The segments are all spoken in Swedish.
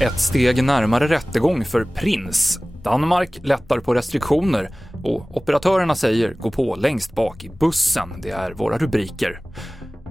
Ett steg närmare rättegång för prins. Danmark lättar på restriktioner och operatörerna säger gå på längst bak i bussen. Det är våra rubriker.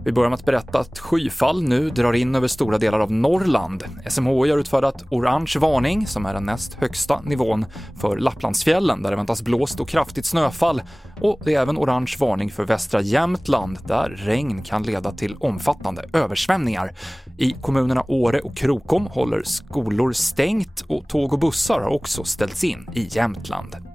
Vi börjar med att berätta att skyfall nu drar in över stora delar av Norrland. SMHI har utfärdat orange varning, som är den näst högsta nivån, för Lapplandsfjällen där det väntas blåst och kraftigt snöfall. Och det är även orange varning för västra Jämtland där regn kan leda till omfattande översvämningar. I kommunerna Åre och Krokom håller skolor stängt och tåg och bussar har också ställts in i Jämtland.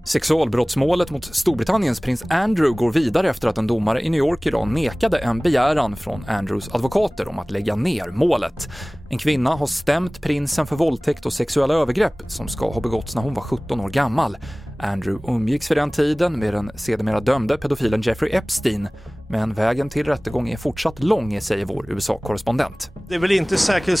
Sexualbrottsmålet mot Storbritanniens prins Andrew går vidare efter att en domare i New York idag nekade en begäran från Andrews advokater om att lägga ner målet. En kvinna har stämt prinsen för våldtäkt och sexuella övergrepp som ska ha begåtts när hon var 17 år gammal. Andrew umgicks vid den tiden med den sedermera dömde pedofilen Jeffrey Epstein, men vägen till rättegång är fortsatt lång, säger vår USA-korrespondent. Det är väl inte särskilt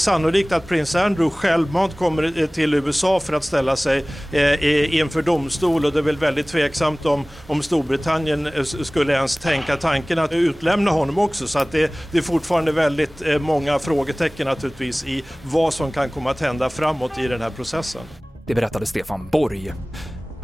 sannolikt att prins Andrew självmant kommer till USA för att ställa sig eh, inför domstol och det är väl väldigt tveksamt om, om Storbritannien eh, skulle ens tänka tanken att utlämna honom också. Så att det, det är fortfarande väldigt eh, många frågetecken naturligtvis i vad som kan komma att hända framåt i den här processen. Det berättade Stefan Borg.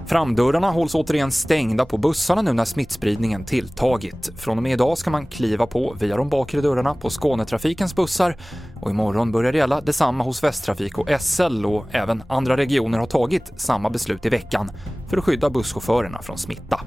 Framdörrarna hålls återigen stängda på bussarna nu när smittspridningen tilltagit. Från och med idag ska man kliva på via de bakre dörrarna på Skånetrafikens bussar och imorgon börjar det gälla detsamma hos Västtrafik och SL och även andra regioner har tagit samma beslut i veckan för att skydda busschaufförerna från smitta.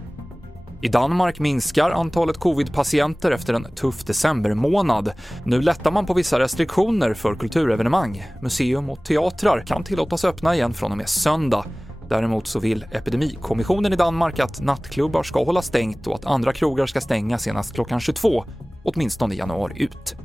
I Danmark minskar antalet covid-patienter efter en tuff decembermånad. Nu lättar man på vissa restriktioner för kulturevenemang. Museum och teatrar kan tillåtas öppna igen från och med söndag. Däremot så vill Epidemikommissionen i Danmark att nattklubbar ska hålla stängt och att andra krogar ska stänga senast klockan 22, åtminstone i januari ut.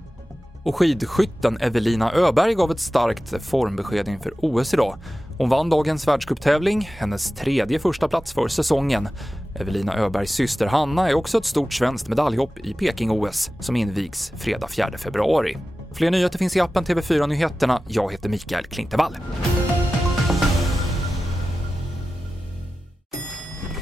Och skidskytten Evelina Öberg gav ett starkt formbesked inför OS idag. Hon vann dagens världscuptävling, hennes tredje första plats för säsongen. Evelina Öbergs syster Hanna är också ett stort svenskt medaljhopp i Peking-OS som invigs fredag 4 februari. Fler nyheter finns i appen TV4 Nyheterna. Jag heter Mikael Klintevall.